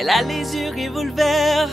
Elle a les yeux revolver.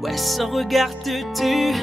Ouais, son regard te tue.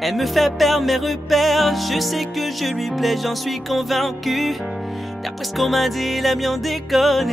Elle me fait perdre mes repères. Je sais que je lui plais, j'en suis convaincu. D'après ce qu'on m'a dit, la mienne déconne.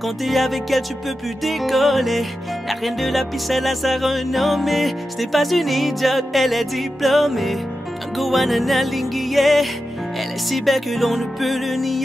Quand t'es avec elle, tu peux plus décoller. La reine de la piste, elle a sa renommée. Ce n'est pas une idiote, elle est diplômée. Goanana yeah. Elle est si belle que l'on ne peut le nier.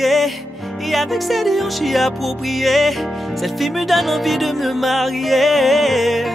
Avec ses déhanches appropriées, cette fille me donne envie de me marier.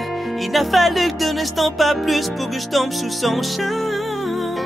Il n'a fallu que deux instants, pas plus, pour que je tombe sous son charme.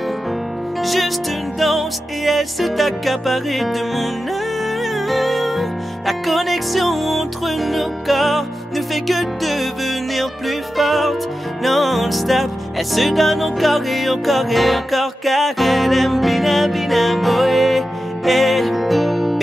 Juste une danse et elle s'est accaparée de mon âme. La connexion entre nos corps ne fait que devenir plus forte. Non-stop, elle se donne encore et encore et encore car elle aime bina boy. Eh, bina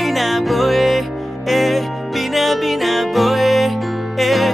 Eh, bina bina boy. Eh,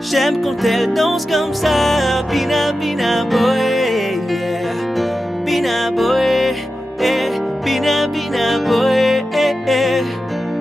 j'aime quand elle danse comme ça. Bina bina boy. Yeah. Bina boy. Eh, bina bina boy. Eh, eh.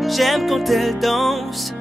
J'aime quand elle danse.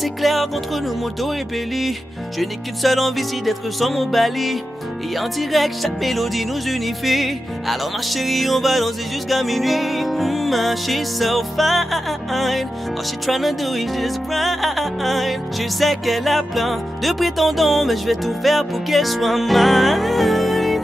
C'est clair contre nous, moto et Pelli. Je n'ai qu'une seule envie, c'est d'être sans mon bali. Et en direct, chaque mélodie nous unifie. Alors ma chérie, on va danser jusqu'à minuit. Mm, ah, she's so fine. All she tryna do is just grind. Je sais qu'elle a plein de prétendants, mais je vais tout faire pour qu'elle soit mine.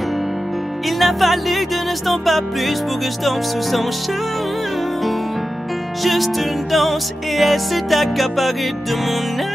Il n'a fallu d'un instant pas plus pour que je tombe sous son charme. Juste une danse et elle s'est accaparée de mon âme.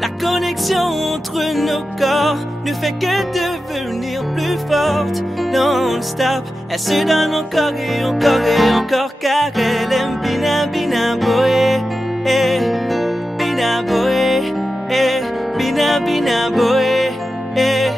La connexion entre nos corps ne fait que devenir plus forte. Non-stop, elle se donne encore et encore et encore car elle aime bina bina boy. Eh, bina boy. Eh, bina bina boy. Eh,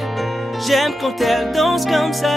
j'aime quand elle danse comme ça.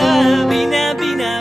Bina bina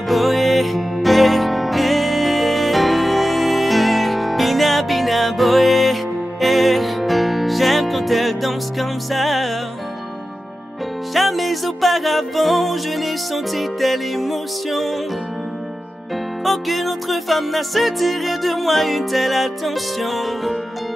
quand elle danse comme ça. Jamais auparavant je n'ai senti telle émotion. Aucune autre femme n'a tiré de moi une telle attention.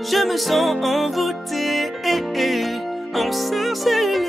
Je me sens envoûté, eh, eh, ensorcelé.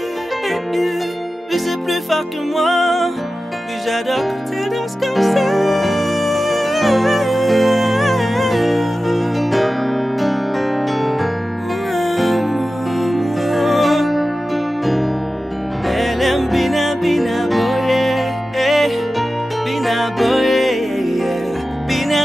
Eh, eh. Puis c'est plus fort que moi. Puis j'adore quand elle danse comme ça.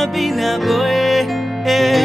Yeah. bina bina boy. eh.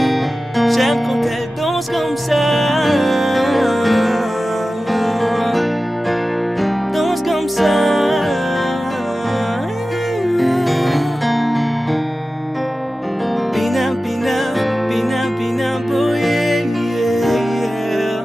J'aime quand elle danse comme ça. Danse comme ça. Bina bina bina bina.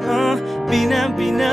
Uh, bina bina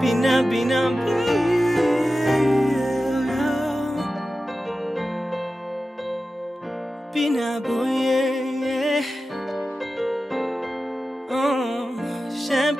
bina bina boy,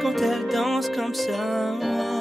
quand elle danse comme ça.